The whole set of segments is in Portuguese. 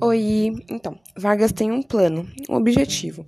Oi, então, Vargas tem um plano, um objetivo.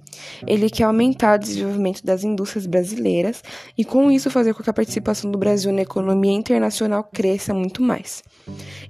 Ele quer aumentar o desenvolvimento das indústrias brasileiras e, com isso, fazer com que a participação do Brasil na economia internacional cresça muito mais.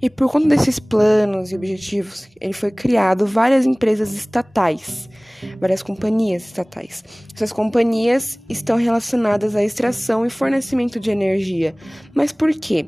E por conta desses planos e objetivos, ele foi criado várias empresas estatais, várias companhias estatais. Essas companhias estão relacionadas à extração e fornecimento de energia. Mas por quê?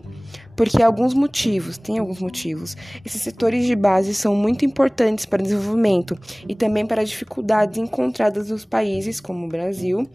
Porque alguns motivos, tem alguns motivos. Esses setores de base são muito importantes para o desenvolvimento e também para as dificuldades encontradas nos países, como o Brasil,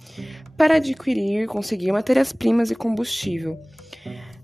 para adquirir, conseguir matérias-primas e combustível.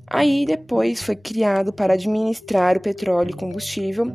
Aí depois foi criado para administrar o petróleo e combustível.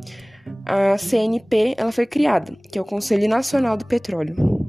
A CNP ela foi criada, que é o Conselho Nacional do Petróleo.